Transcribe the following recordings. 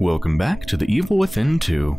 Welcome back to The Evil Within 2.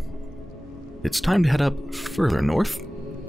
It's time to head up further north,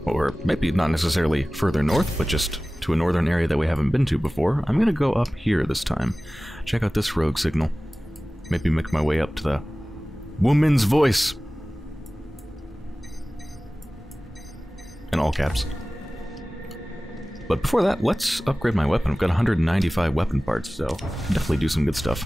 or maybe not necessarily further north, but just to a northern area that we haven't been to before. I'm gonna go up here this time. Check out this rogue signal. Maybe make my way up to the woman's voice. In all caps. But before that, let's upgrade my weapon. I've got 195 weapon parts, so definitely do some good stuff.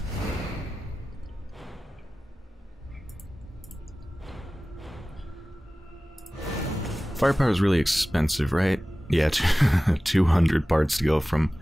Firepower is really expensive, right? Yeah, 200 parts to go from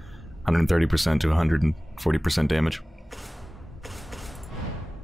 130% to 140% damage.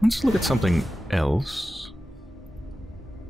Let's look at something else.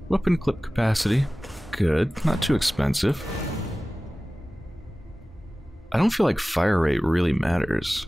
Weapon clip capacity. Good. Not too expensive. I don't feel like fire rate really matters.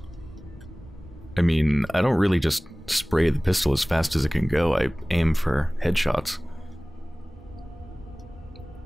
I mean, I don't really just spray the pistol as fast as it can go. I aim for headshots.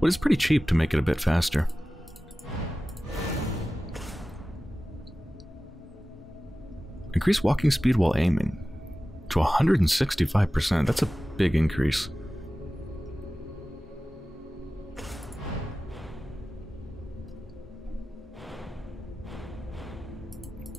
But it's pretty cheap to make it a bit faster. Increase walking speed while aiming to 165%. That's a big increase.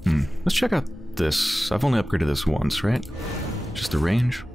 Hmm. Let's check out this. I've only upgraded this once, right? Just the range?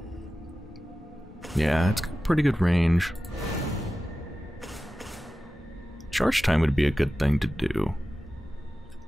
Yeah, it's pretty good range. Charge time would be a good thing to do.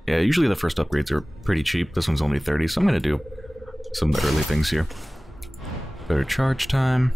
Yeah, usually the first upgrades are pretty cheap. This one's only 30, so I'm going to do some of the early things here. Better charge time.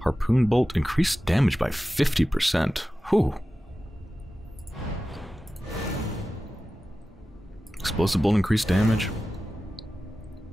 Harpoon bolt, increased damage by 50%. Whew. Explosive bolt, increased damage.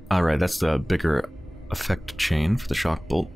Alright, that's the bigger effect chain for the shock bolt.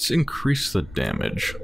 Let's increase the damage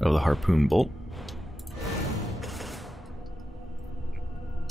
of the harpoon bolt.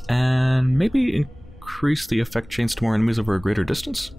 And maybe increase the effect chains to more enemies over a greater distance?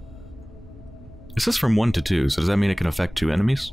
It says from 1 to 2, so does that mean it can affect two enemies?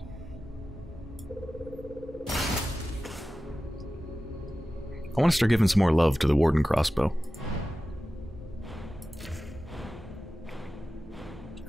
I want to start giving some more love to the Warden crossbow.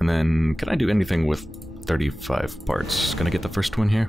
And then, can I do anything with 35 parts? I get the first one here?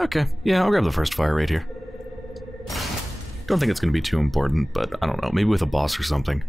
Okay, yeah, I'll grab the first fire right here. Don't think it's going to be too important, but I don't know, maybe with a boss or something.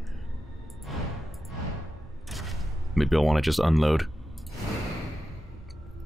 Maybe I'll want to just unload.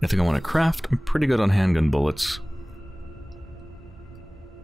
I think I want to craft. I'm pretty good on handgun bullets.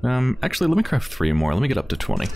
Um, actually, let me craft three more. Let me get up to 20.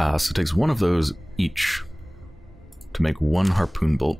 Uh, so it takes one of those each to make one harpoon bolt.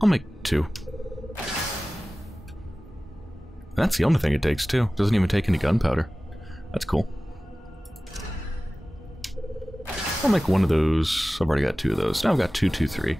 I'll make two. That's the only thing it takes, too. Doesn't even take any gunpowder. That's cool. I'll make one of those. I've already got two of those. Now I've got two, two, three.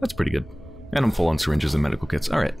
That's pretty good. And I'm full on syringes and medical kits. Alright.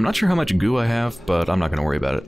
I'm not sure how much goo I have, but I'm not going to worry about it.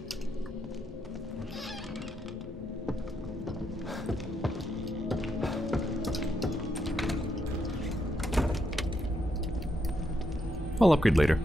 I'll upgrade later.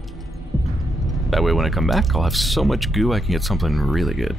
That way when I come back, I'll have so much goo I can get something really good.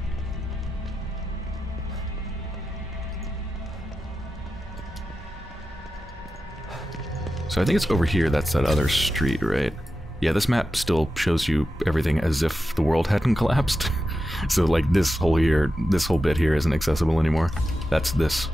So I think it's over here, that's that other street, right? Yeah, this map still shows you everything as if the world hadn't collapsed. so like this whole here, this whole bit here isn't accessible anymore. That's this.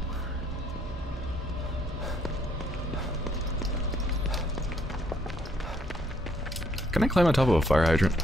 Can I climb on top of a fire hydrant?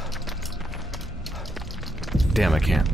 Damn, I can't.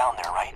down there, right?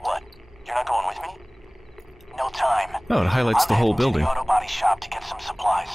What? You're not going with me? No time. Oh, it highlights the I'm whole building. auto body shop to get some supplies.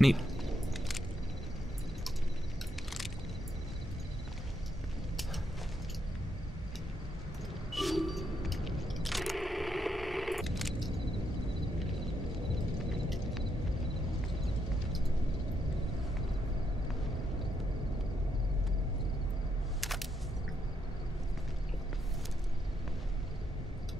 Neat.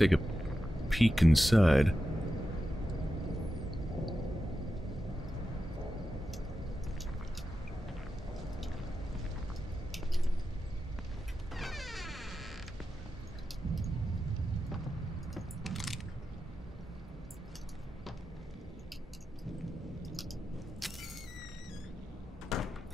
Take a peek inside.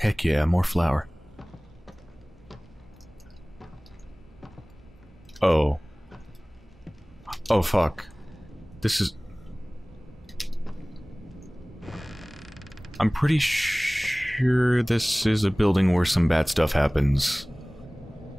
Heck yeah, more flour. Oh. Oh fuck. This is... I'm pretty sure this is a building where some bad stuff happens.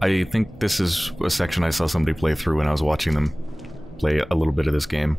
I think this is a section I saw somebody play through when I was watching them play a little bit of this game.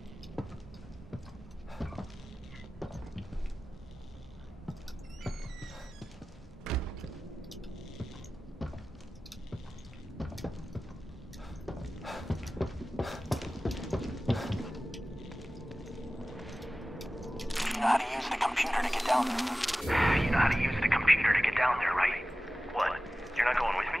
You know how to use the computer to get down there. You know how to use the computer to get down there, right? What? You're not going with me?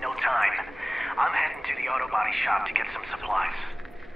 No time. I'm heading to the auto body shop to get some supplies.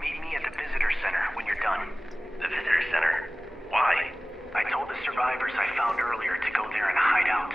Meet me at the visitor center when you're done. The visitor center? Why? I told the survivors I found earlier to go there and hide out.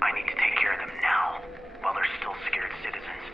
I need to take care of them now, while they're still scared citizens.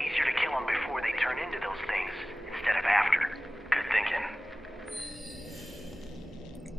Easier to kill them before they turn into those things, instead of after. Good thinking.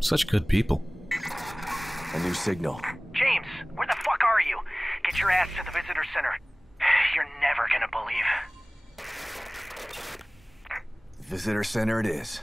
Such good people. New signal. James, where the fuck are you? Get your ass to the visitor center. You're never gonna believe. Visitor center it is.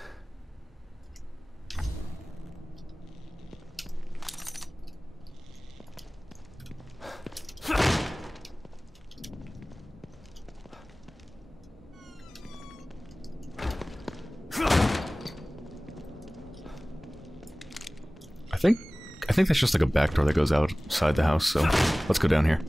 I think I think that's just like a back door that goes outside the house, so let's go down here.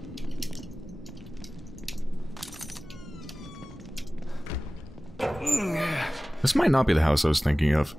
This might not be the house I was thinking of.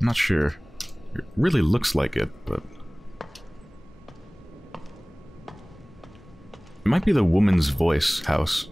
I'm not sure. It really looks like it, but... It might be the woman's voice house.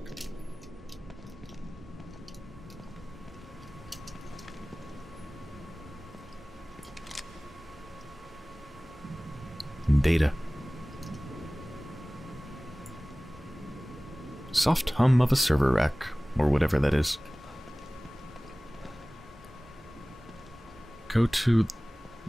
Soft hum of a server rack, or whatever that is. Go to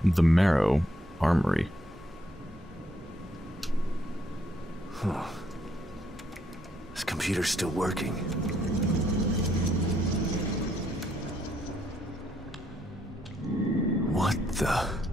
the Marrow Armory. This computer's still working. What the?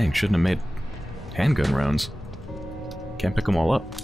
Dang, shouldn't have made handgun rounds. Can't pick them all up.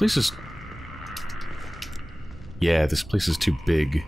Place is... Yeah, this place is too big.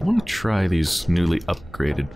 I want to try these newly upgraded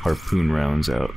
harpoon rounds out.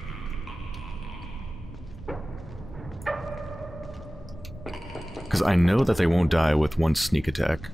Because I know that they won't die with one sneak attack.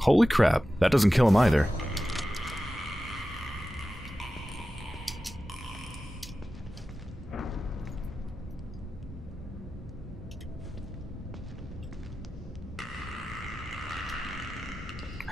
Holy crap, that doesn't kill him either.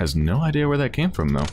Has no idea where that came from, though.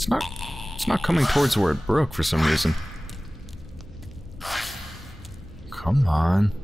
It's not... It's not coming towards where it broke for some reason. Come on.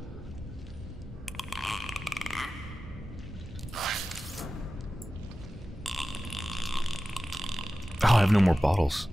Oh, I have no more bottles.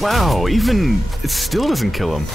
Wow, even it still doesn't kill him.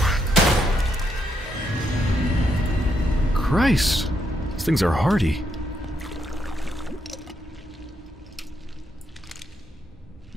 Christ, these things are hardy.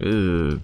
Ugh.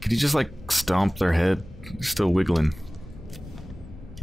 Could you just like stomp their head? Still wiggling.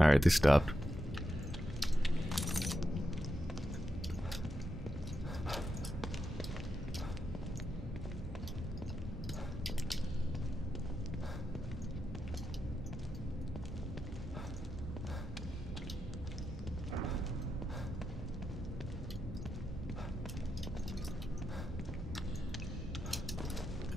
Alright, they stopped.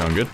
Sound good.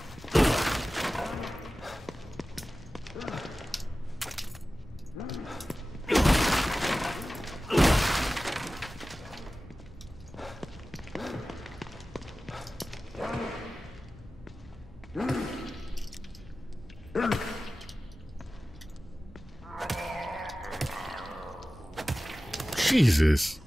Jesus.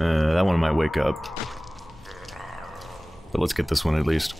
Uh, that one might wake up. But let's get this one at least.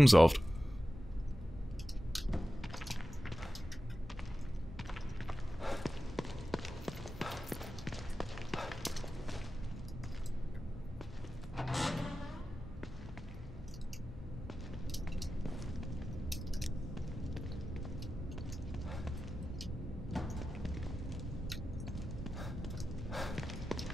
Problem solved.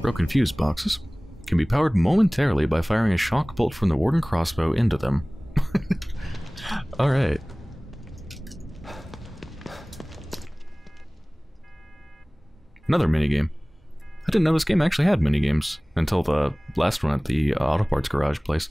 Broken fuse boxes can be powered momentarily by firing a shock bolt from the Warden crossbow into them. Alright. Another minigame. I didn't know this game actually had minigames until the last one at the auto parts garage place.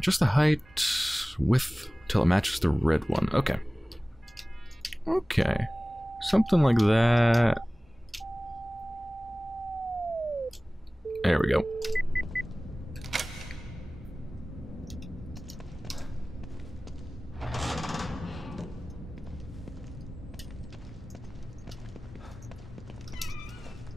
Just the height, width, till it matches the red one. Okay. Okay. Something like that. There we go.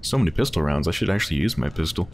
So many pistol rounds, I should actually use my pistol.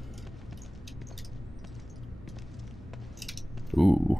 Ooh.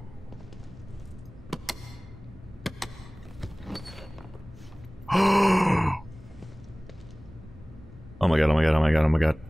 oh my god, oh my god, oh my god, oh my god.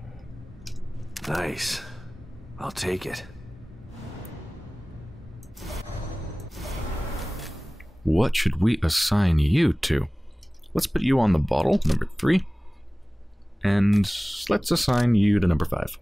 Nice. I'll take it. What should we assign you to? Let's put you on the bottle, number three. And let's assign you to number five.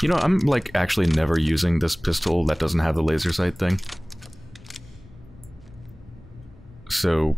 You know, I'm like actually never using this pistol that doesn't have the laser sight thing. So,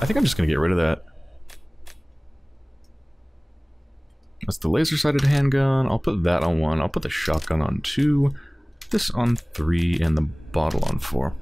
I think I'm just gonna get rid of that. That's the laser sighted handgun. I'll put that on one. I'll put the shotgun on two. This on three, and the bottle on four.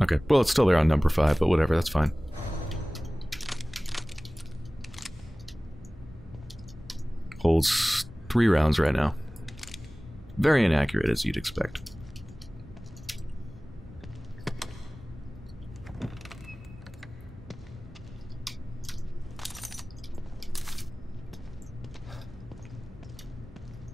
Okay, well, it's still there on number five, but whatever, that's fine. Holds three rounds right now. Very inaccurate, as you'd expect.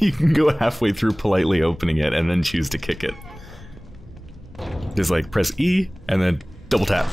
you go halfway through politely opening it and then choose to kick it. Just like press E and then double tap.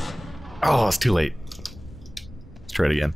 Oh, it's too late. Let's try it again.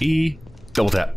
E, double tap.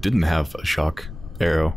Didn't have a shock arrow?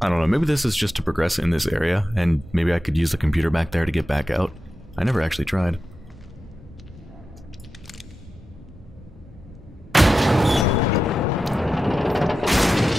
I don't know, maybe this is just to progress in this area, and maybe I could use the computer back there to get back out. I never actually tried.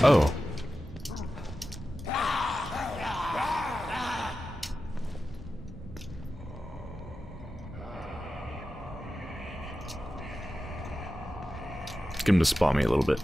Oh. Get to spot me a little bit.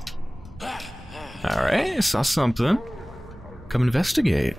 Alright, saw something. Come investigate.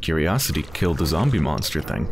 Curiosity killed the zombie monster thing.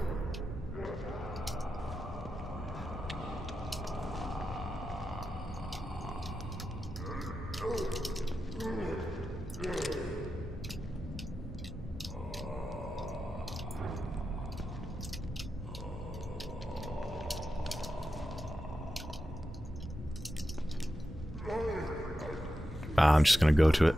Ah, I'm just gonna go to it.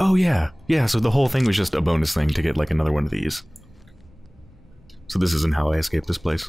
Oh yeah, yeah, so the whole thing was just a bonus thing to get like another one of these. So this isn't how I escape this place.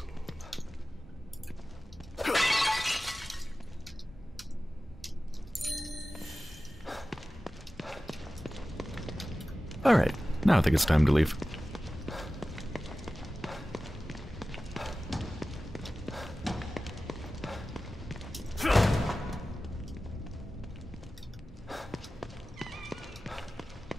Alright, now I think it's time to leave.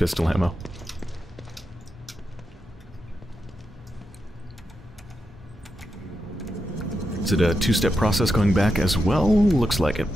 Pistol ammo. Is it a two-step process going back as well? Looks like it.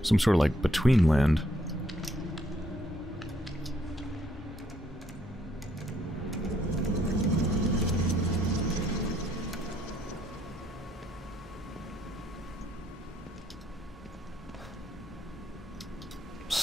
Some sort of like between land.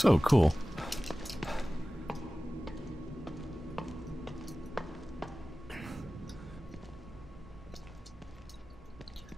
So cool.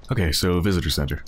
Okay, so visitor center.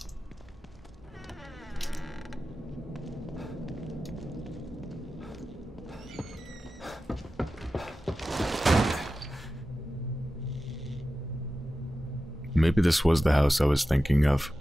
Maybe this was the house I was thinking of.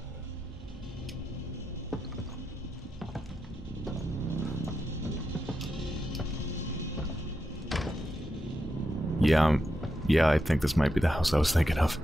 Yeah, yeah, I think this might be the house I was thinking of.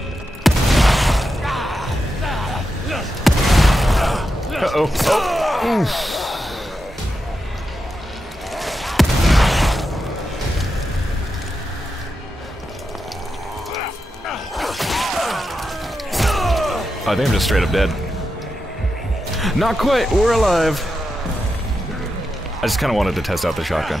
Just kind of wanted to test out the shotgun.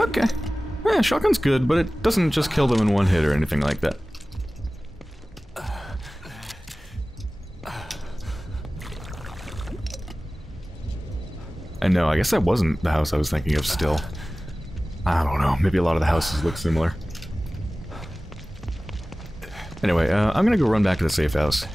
Okay. Yeah, shotgun's good, but it doesn't just kill them in one hit or anything like that. I know, I guess that wasn't the house I was thinking of still. Maybe a lot of the houses look similar. Anyway, uh, I'm gonna go run back to the safe house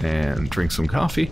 and drink some coffee,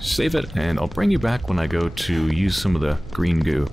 save it, and I'll bring you back when I go to use some of the green goo.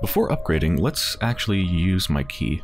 Before upgrading, let's actually use my key.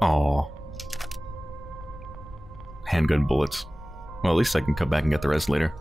Aw. Handgun bullets. Well, at least I can come back and get the rest later.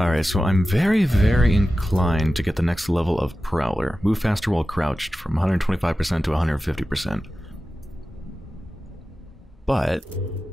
Alright, so I'm very, very inclined to get the next level of Prowler. Move faster while crouched, from 125% to 150%. But,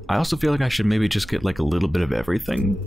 I also feel like I should maybe just get like a little bit of everything.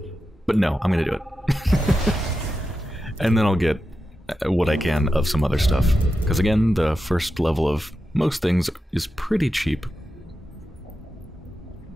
But no, I'm gonna do it. and then I'll get uh, what I can of some other stuff. Because again, the first level of most things is pretty cheap.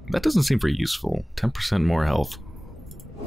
That doesn't seem very useful. 10% more health.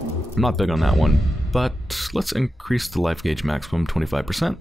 I'm not big on that one, but let's increase the life gauge maximum 25%.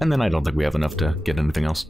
And then I don't think we have enough to get anything else.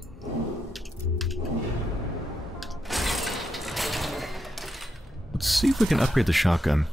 Let's see if we can upgrade the shotgun.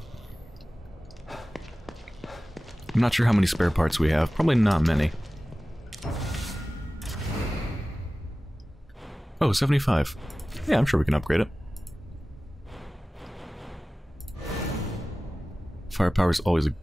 I'm not sure how many spare parts we have. Probably not many. Oh, 75. Yeah, I'm sure we can upgrade it. Firepower is always a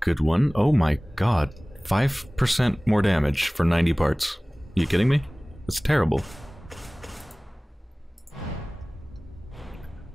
good one. Oh my god. 5% more damage for 90 parts. you kidding me? That's terrible.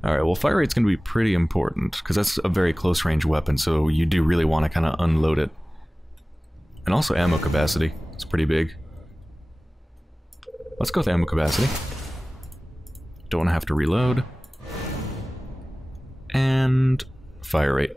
Alright, well fire rate's going to be pretty important, because that's a very close range weapon, so you do really want to kind of unload it. And also ammo capacity. It's pretty big. Let's go with ammo capacity. Don't want to have to reload. And fire rate.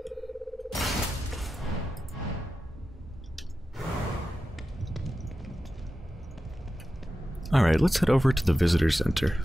Alright, let's head over to the visitor center.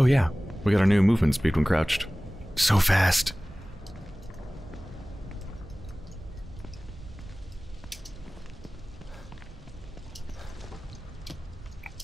Oh yeah, we got our new movement speed when crouched. So fast.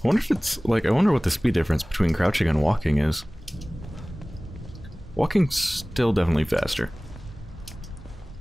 I wonder if it's, like, I wonder what the speed difference between crouching and walking is. Walking's still definitely faster.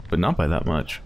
But not by that much.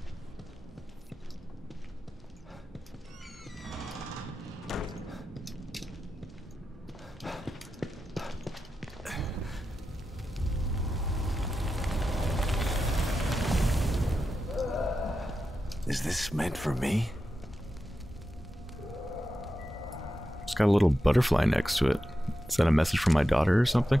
Butterfly next to it. Is that a message from my daughter or something?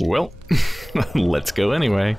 Well, let's go anyway.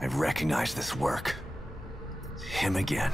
I recognize this work. Him again.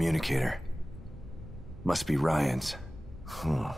Communicator. Must be Ryan's. Huh.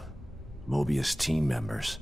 Mobius team members.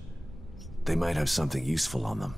They might have something useful on them.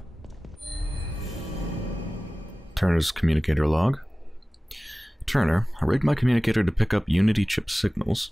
Turner's communicator log. Turner, I rigged my communicator to pick up Unity chip signals.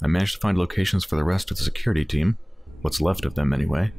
I managed to find locations for the rest of the security team. What's left of them, anyway.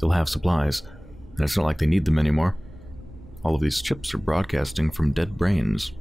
They'll have supplies, and it's not like they need them anymore. All of these chips are broadcasting from dead brains.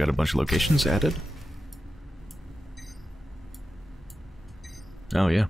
Got a bunch of locations added. Oh, yeah.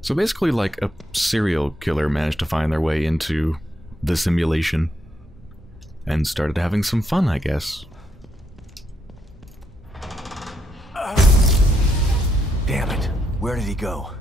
So basically, like a serial killer managed to find their way into the simulation and started having some fun, I guess. Damn it. Where did he go?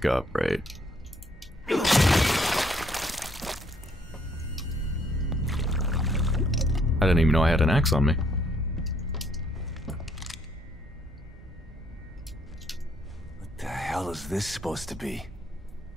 It's up, right? I didn't even know I had an axe on me. What the hell is this supposed to be?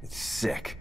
It's sick.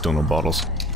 Still no bottles.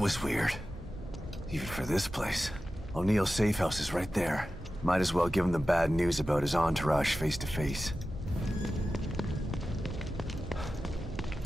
Was weird. Even for this place. O'Neal's safe house is right there. Might as well give him the bad news about his entourage face to face.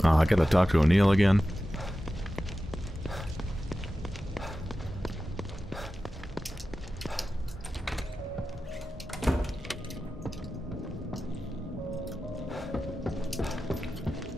Oh, I gotta talk to O'Neal again.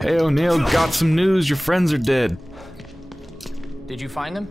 Hey O'Neal, got some news. Your friends are dead. You find them?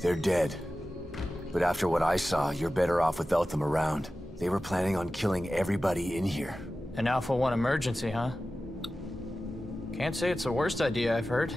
They're dead. But after what I saw, you're better off without them around. They were planning on killing everybody in here. An Alpha 1 emergency, huh? Can't say it's the worst idea I've heard.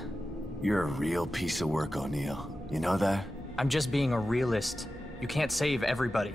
You're a real piece of work, O'Neal. You know that? I'm just being a realist. You can't save everybody.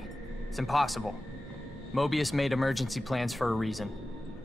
It's impossible. Mobius made emergency plans for a reason.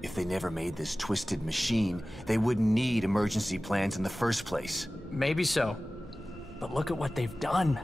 If they never made this twisted machine, they wouldn't need emergency plans in the first place. Maybe so. But look at what they've done.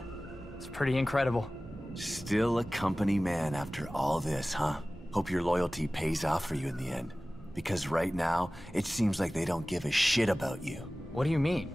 It's pretty incredible. Still a company man after all this, huh? Hope your loyalty pays off for you in the end. Because right now, it seems like they don't give a shit about you. What do you mean?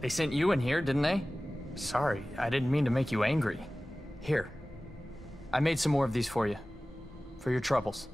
They sent you in here, didn't they? Sorry, I didn't mean to make you angry. Here. I made some more of these for you. For your troubles.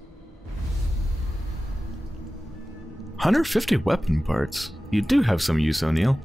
150 weapon parts. You do have some use, O'Neal.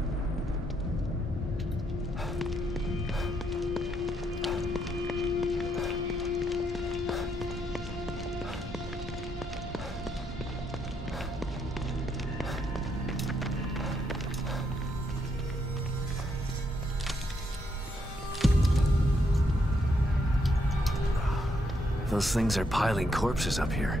Things are piling corpses up here.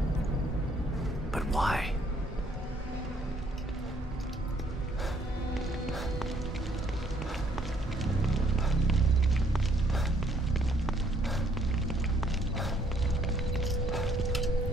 But why?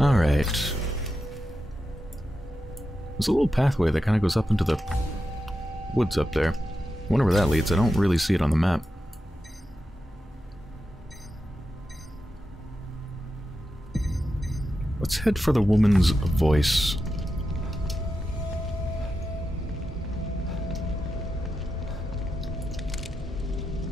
Alright. There's a little pathway that kind of goes up into the woods up there. I wonder where that leads. I don't really see it on the map. Let's head for the woman's voice.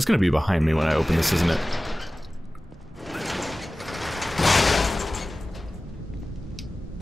It's gonna be behind me when I open this, isn't it?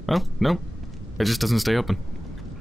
Oh, no. It just doesn't stay open.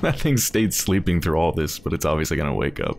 that thing stayed sleeping through all this, but it's obviously gonna wake up.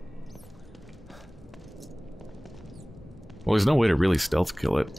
Well, there's no way to really stealth kill it.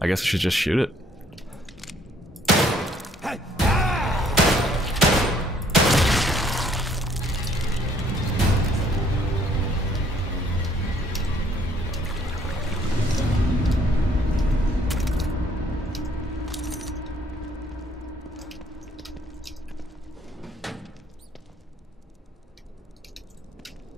I guess I should just shoot it.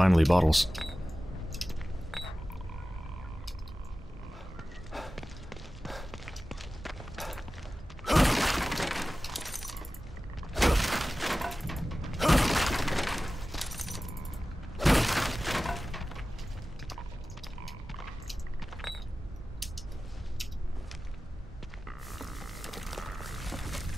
Finally bottles.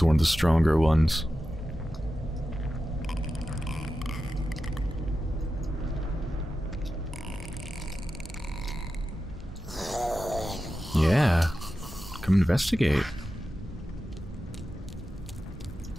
That's one of the stronger ones. Yeah. Come investigate.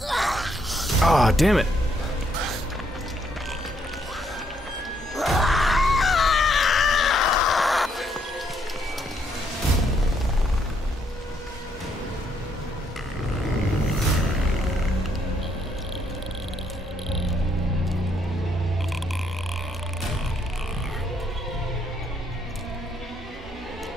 Ah, damn it.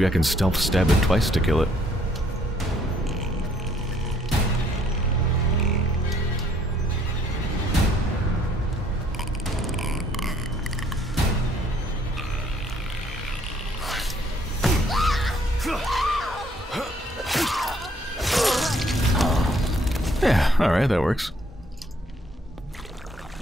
Maybe I can stealth stab it twice to kill it. Yeah, alright, that works.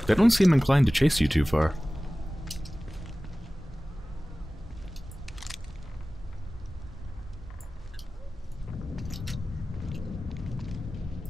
They don't seem inclined to chase you too far.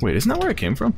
Wait, isn't that where I came from?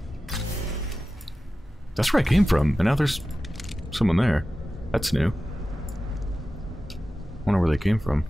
That's where I came from, and now there's someone there. That's new. I wonder where they came from.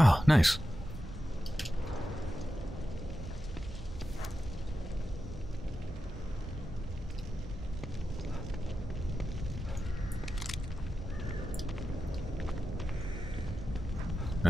Oh, nice.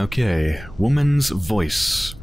Okay, woman's voice.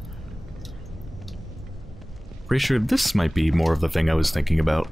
Pretty sure this might be more of the thing I was thinking about.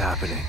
Happening?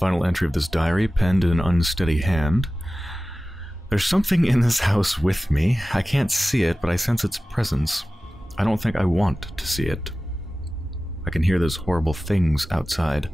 Final entry of this diary, penned in an unsteady hand. There's something in this house with me. I can't see it, but I sense its presence. I don't think I want to see it. I can hear those horrible things outside.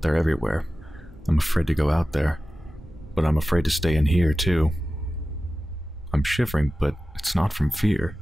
They're everywhere. I'm afraid to go out there. But I'm afraid to stay in here, too. I'm shivering, but it's not from fear.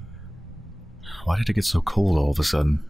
Why did it get so cold all of a sudden?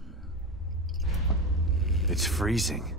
It's freezing.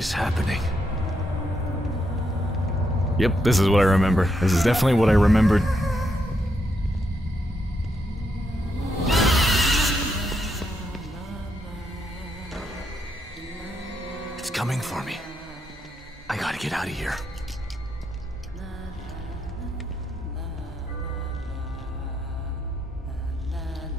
Is happening? Yep, this is what I remember. This is definitely what I remembered.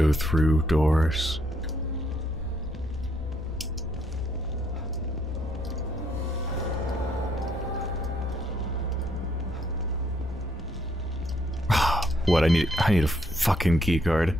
Go through doors. what I need I need a fucking key card.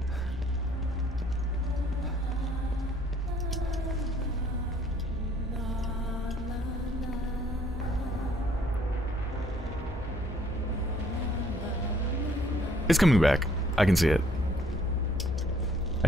It's coming back. I can see it.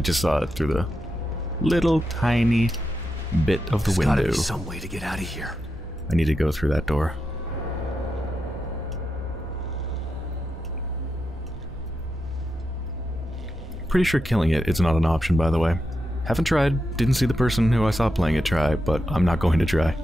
I just saw it through the little tiny bit of the There's window. be some way to get out of here. I need to go through that door. Pretty sure killing it is not an option, by the way. Haven't tried, didn't see the person who I saw playing it try, but I'm not going to try.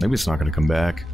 Maybe it's not going to come back.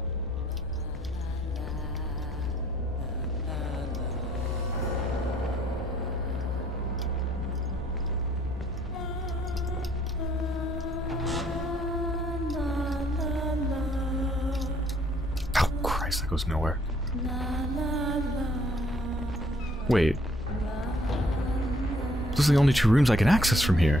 Access from here.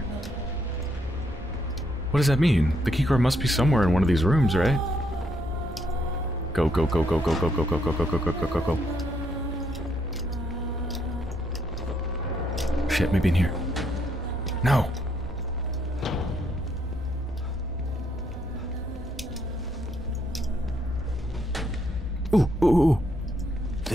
What does that mean? The keycard must be somewhere in one of these rooms, right? Go, go, go, go, go, go, go, go, go, go, go, go, go, go, go. Shit, maybe in here. No.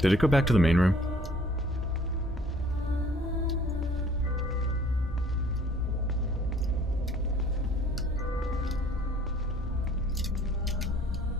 Did it go back to the main room?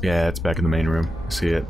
Yeah, it's back in the main room. I see it.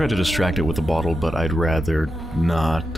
Try to distract it with a bottle, but I'd rather not.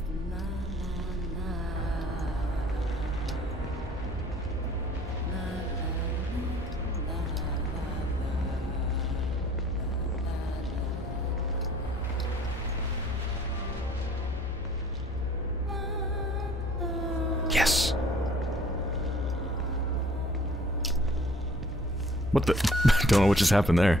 Just happened there.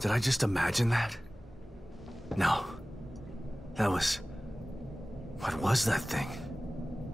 Did I just imagine that? No. That was... What was that thing?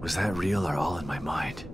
Was that real or all in my mind?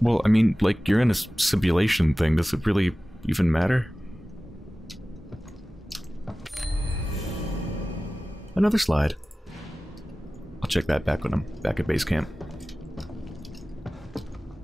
Well, I mean, like, you're in a simulation thing. Does it really even matter? Another slide. I'll check that back when I'm back at base camp.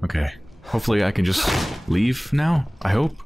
Okay. Hopefully I can just leave now. I hope.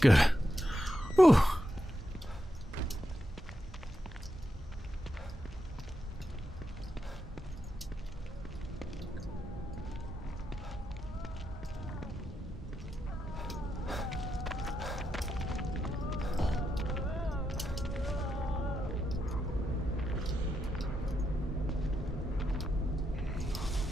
Good. Whew.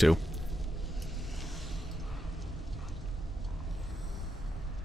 Two.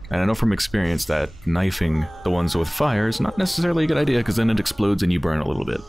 And I know from experience that knifing the ones with fire is not necessarily a good idea because then it explodes and you burn a little bit.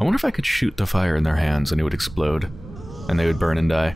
I wonder if I could shoot the fire in their hands and it would explode and they would burn and die.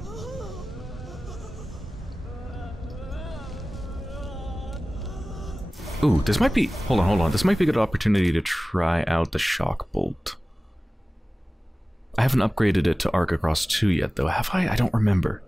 Ooh, this might be... Hold on, hold on. This might be a good opportunity to try out the shock bolt. I haven't upgraded it to Arc Across 2 yet, though. Have I? I don't remember.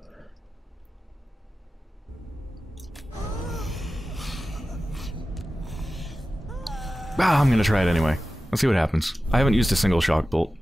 Ah, I'm gonna try it anyway. Let's see what happens. I haven't used a single shock bolt.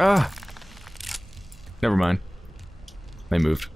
Ah! Never mind. They moved.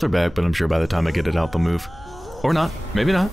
They're back, but I'm sure by the time I get it out, they'll move. Or not. Maybe not.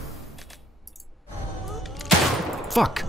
Fuck!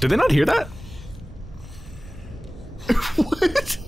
Did they not hear that? what?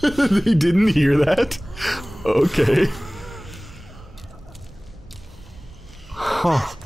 they didn't hear that? Okay. Huh.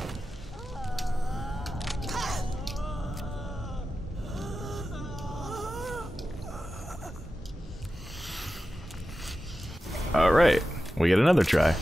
Alright, we get another try.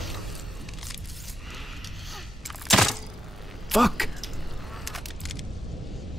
Fuck!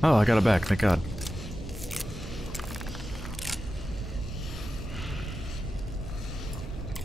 Oh, I got it back, thank god.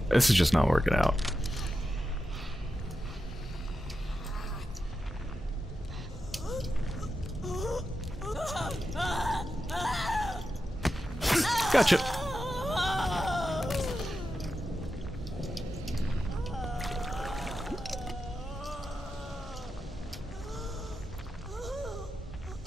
This is just not working out. Gotcha.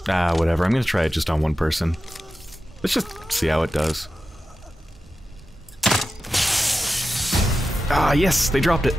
Ah, whatever. I'm gonna try it just on one person. Let's just see how it does. Ah, yes, they dropped it.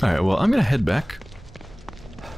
Alright, well, I'm gonna head back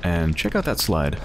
and check out that slide.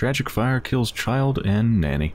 Tragic fire kills child and nanny.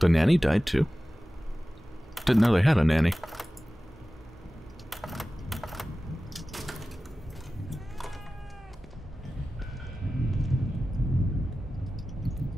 The nanny died too. Didn't know they had a nanny.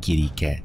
Kitty cat.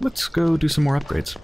Let's go do some more upgrades.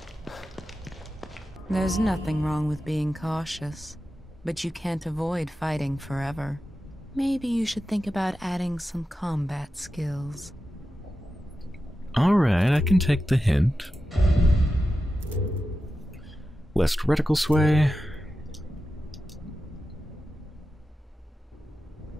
There's nothing wrong with being cautious, but you can't avoid fighting forever. Maybe you should think about adding some combat skills. Alright, I can take the hint. Less reticle sway.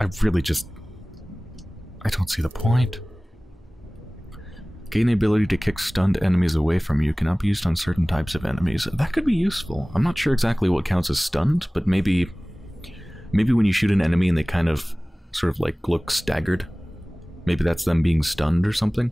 I really just... I don't see the point. Gain the ability to kick stunned enemies away from you cannot be used on certain types of enemies. That could be useful. I'm not sure exactly what counts as stunned, but maybe... Maybe when you shoot an enemy and they kind of, sort of like, look staggered. Maybe that's them being stunned or something.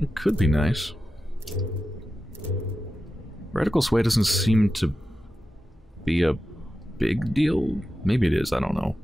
It could be nice. Reticle sway doesn't seem to be a big deal. Maybe it is, I don't know.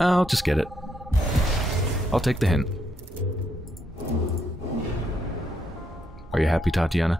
I'll just get it. I'll take the hint. Are you happy, Tatiana?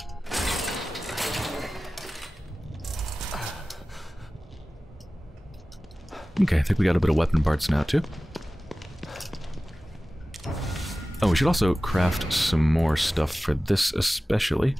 Okay, I think we got a bit of weapon parts now, too. Oh, we should also craft some more stuff for this especially.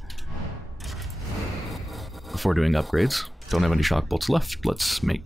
Before doing upgrades. Don't have any shock bolts left. Let's make...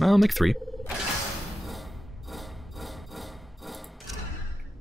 I'll make three.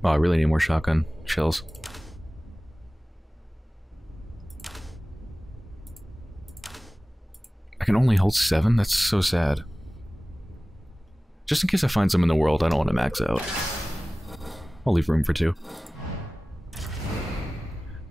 Oh, I really need more shotgun shells. I can only hold seven? That's so sad. Just in case I find some in the world, I don't want to max out. I'll leave room for two.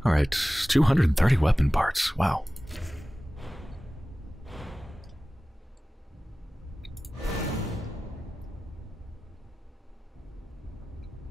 Alright, 230 weapon parts. Wow.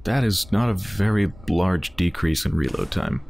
That is not a very large decrease in reload time.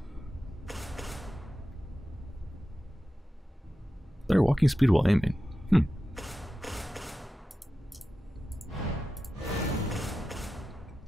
Better walking speed while aiming. Hmm.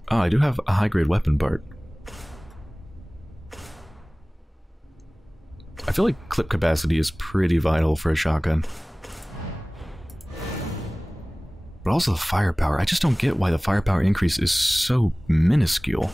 Oh, I do have a high-grade weapon part. I feel like clip capacity is pretty vital for a shotgun. But also the firepower. I just don't get why the firepower increase is so minuscule.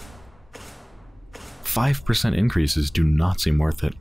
5% increases do not seem worth it.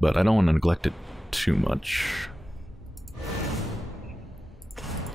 But I don't want to neglect it too much.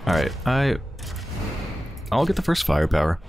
Alright, I... I'll get the first firepower.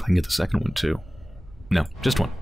I can get the second one too. No, just one.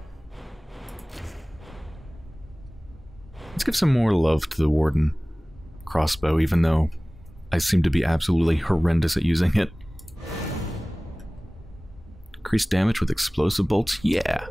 Let's give some more love to the Warden crossbow, even though I seem to be absolutely horrendous at using it. Increased damage with explosive bolts? Yeah.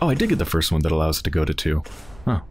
Oh, I did get the first one that allows it to go to two. Huh.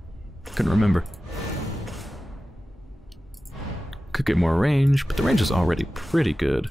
Couldn't remember. Could get more range, but the range is already pretty good.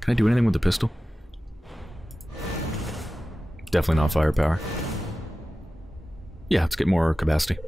Can I do anything with the pistol? Definitely not firepower. Yeah, let's get more capacity.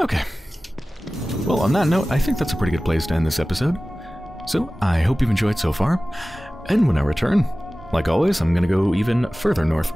Okay. Well, on that note, I think that's a pretty good place to end this episode. So, I hope you've enjoyed so far, and when I return, like always, I'm gonna go even further north.